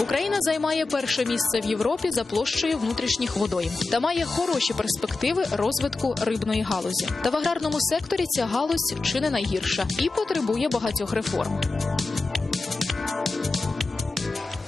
Україна займає перше місце в Європі за площею внутрішніх водойм та має хороші перспективи розвитку рибної галузі. Та в аграрному секторі ця галузь чи не найгірша і потребує багатьох реформ.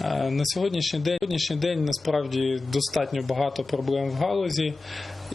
Е, На сьогоднішній день, сьогоднішній день насправді достатньо багато проблем в галузі.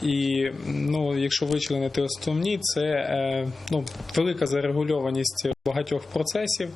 І ну, якщо вичленити основні, це е, ну, велика зарегульованість багатьох процесів.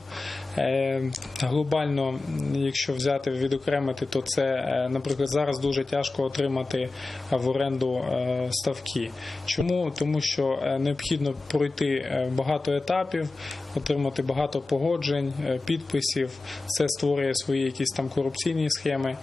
Е, глобально, якщо взяти відокремити, то це, е, наприклад, зараз дуже тяжко отримати в оренду е, ставки. Чому? Тому що необхідно пройти багато етапів, отримати багато погоджень, підписів. Це створює свої якісь там корупційні схеми.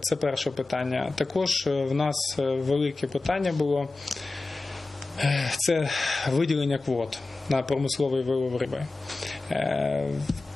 Це перше питання. Також в нас велике питання було. Це виділення квот на промисловий вилов риби. Е,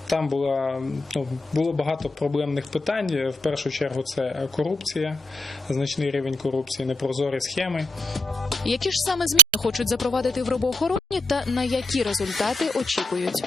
Там була, ну, було багато проблемних питань. В першу чергу це корупція, значний рівень корупції, непрозорі схеми. Які ж саме зміни хочуть запровадити в рибоохороні та на які результати очікують?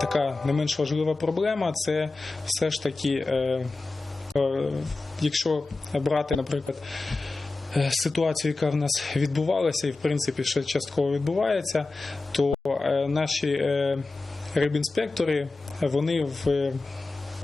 Така не менш важлива проблема це все ж таки, е, е, якщо брати, наприклад, е, ситуацію, яка в нас відбувалася, і в принципі ще частково відбувається, то е, наші е, рибінспектори вони в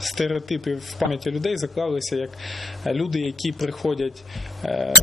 стереотипи в пам'яті людей заклалися як люди, які приходять. е,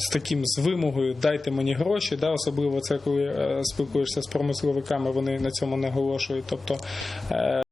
з таким з вимогою дайте мені гроші, да, особливо це коли е, спілкуєшся з промисловиками, вони на цьому наголошують. Тобто е,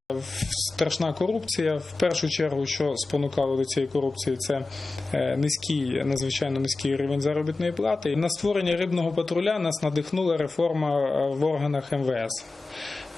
страшна корупція. В першу чергу, що спонукало до цієї корупції, це е, низький, надзвичайно низький рівень заробітної плати. На створення рибного патруля нас надихнула реформа е, в органах МВС.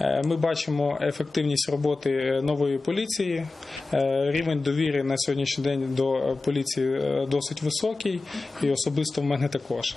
Е, Ми бачимо ефективність роботи е, нової поліції. Е, Рівень довіри на сьогоднішній день до поліції досить високий, і особисто в мене також.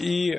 І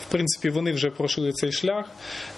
в принципі вони вже пройшли цей шлях.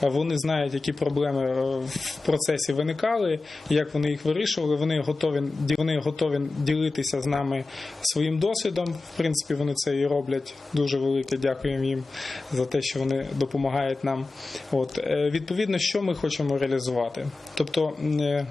Вони знають, які проблеми в процесі виникали, як вони їх вирішували. Вони готові вони готові ділитися з нами своїм досвідом. В принципі, вони це і роблять дуже велике. Дякуємо їм за те, що вони допомагають нам. От відповідно, що ми хочемо реалізувати. Тобто е,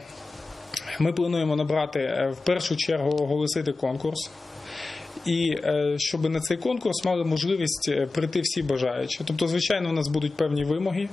ми плануємо набрати е, в першу чергу оголосити конкурс. І е, щоб на цей конкурс мали можливість е, прийти всі бажаючі. Тобто, звичайно, у нас будуть певні вимоги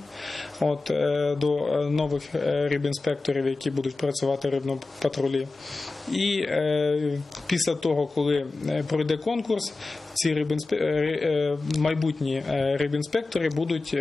от, е, до нових рибінспекторів, які будуть працювати в патрулі. І е, після того, коли пройде конкурс, ці рибінспе... майбутні рибінспектори будуть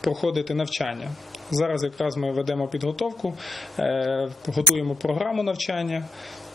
проходити навчання. Зараз якраз ми ведемо підготовку, е, готуємо програму навчання.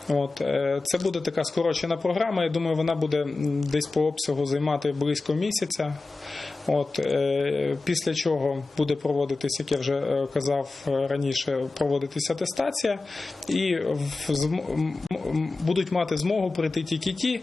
От е, це буде така скорочена програма. Я думаю, вона буде десь по обсягу займати близько місяця. От е, після чого буде проводитися, як я вже е, казав раніше, проводитися атестація, і в будуть мати змогу прийти тільки ті.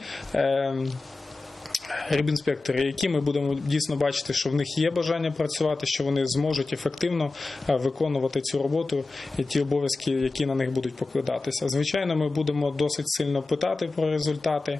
Рибінспектори, які ми будемо дійсно бачити, що в них є бажання працювати, що вони зможуть ефективно е, виконувати цю роботу і ті обов'язки, які на них будуть покладатися. Звичайно, ми будемо досить сильно питати про результати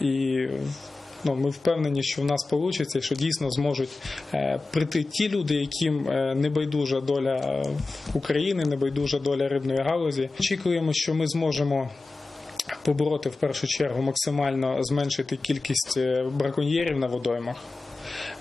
і. Ну, ми впевнені, що в нас вийде, що дійсно зможуть е, прийти ті люди, яким е, не доля України, не байдужа доля рибної галузі. Очікуємо, що ми зможемо побороти в першу чергу максимально зменшити кількість е, браконьєрів на водоймах.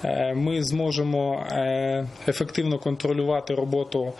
Е, Ми зможемо е, ефективно контролювати роботу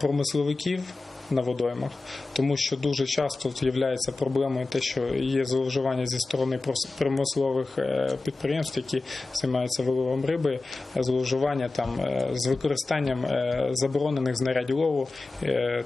промисловиків на водоймах, тому що дуже часто є проблемою те, що є зловживання зі сторони промислових е, підприємств, які займаються виловом риби, зловживання там е, з використанням е, заборонених знарядь лову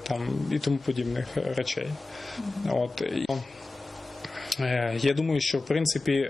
там і тому подібних речей. От я думаю, що в принципі.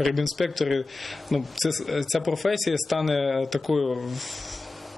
Рибінспектори, ну це ця професія стане такою,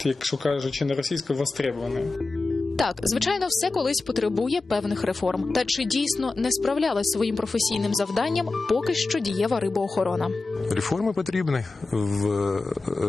якщо кажучи не російською, востребованою. Так, звичайно, все колись потребує певних реформ. Та чи дійсно не справлялась своїм професійним завданням поки що дієва рибоохорона? Реформи потрібні в е,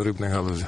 рибній галузі.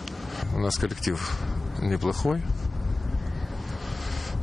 У нас колектив неплохой.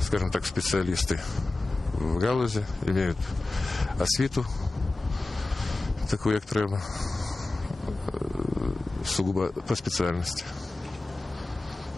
Скажем так, специалисты в галузі имеют освіту, таку, як треба, е, сугубо по спеціальності.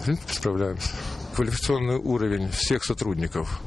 В принципі, справляємося. Квалификационный уровень всех сотрудников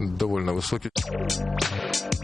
довольно високі.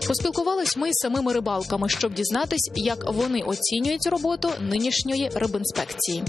Поспілкувались ми з самими рибалками, щоб дізнатись, як вони оцінюють роботу нинішньої рибінспекції.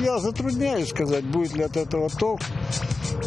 Я затрудняюсь сказать, будет ли от этого толк,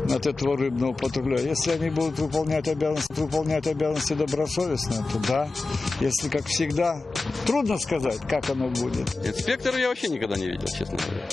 от этого рыбного патруля. Если они будут выполнять обязанности, выполнять обязанности добросовестно, то да. Если, как всегда, трудно сказать, как оно будет. Инспектора я вообще никогда не видел, честно говоря.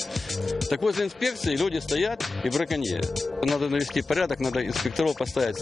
Так возле инспекции люди стоят и браконьерят. Надо навести порядок, надо инспекторов поставить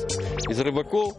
из рыбаков,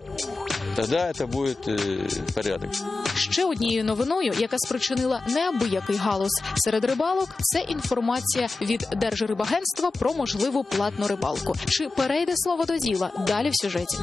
тогда это будет э, порядок. Ще однією новиною, яка спричинила неабиякий галус серед рибалок, це інформація від Держрибагентства про можливу платну рибалку. Чи перейде слово до діла? Далі в сюжеті.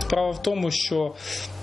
Справа в тому, що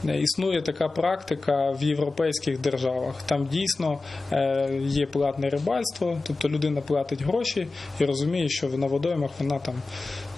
е, існує така практика в європейських державах. Там дійсно е, є платне рибальство, тобто людина платить гроші і розуміє, що на водоймах вона там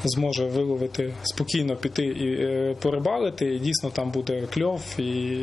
зможе виловити спокійно піти і е, порибалити, і дійсно там буде кльов і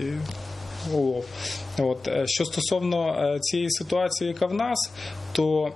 улов. От е, що стосовно е, цієї ситуації, яка в нас, то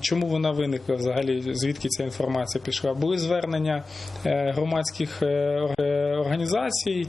чому вона виникла взагалі? Звідки ця інформація пішла? Були звернення громадських ор- організацій,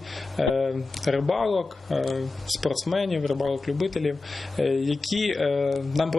рибалок, спортсменів, рибалок-любителів, які нам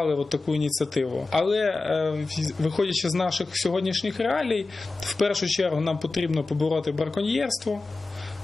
пропонували от таку ініціативу. Але е, виходячи з наших сьогоднішніх реалій, в першу чергу нам потрібно побороти браконьєрство.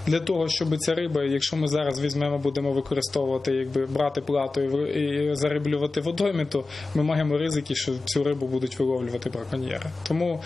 Для того, щоб ця риба, якщо ми зараз візьмемо, будемо використовувати, якби брати плату і зариблювати водойми, то ми маємо ризики, що цю рибу будуть виловлювати браконьєри. Тому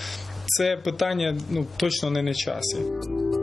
це питання ну точно не на часі.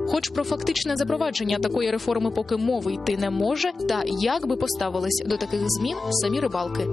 Хоч про фактичне запровадження такої реформи поки мови йти не може, та як би поставились до таких змін самі рибалки.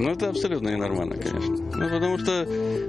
Ну, это абсолютно ненормально, конечно. Ну, потому что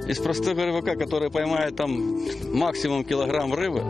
из простого рыбака, который поймает там максимум килограмм рыбы,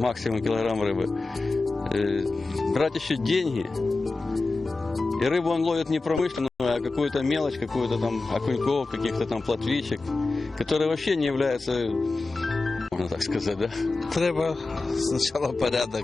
максимум килограмм рыбы, э, брать еще деньги, и рыбу он ловит не промышленную, а какую-то мелочь, какую-то там окуньков, каких-то там плотвичек, которые вообще не являются, можно так сказати. да, Треба спочатку порядок,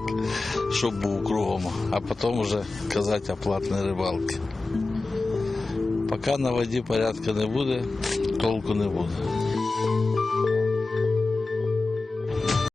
щоб був кругом, а потім вже казати о рибалці. Поки на воді порядку не буде, толку не буде.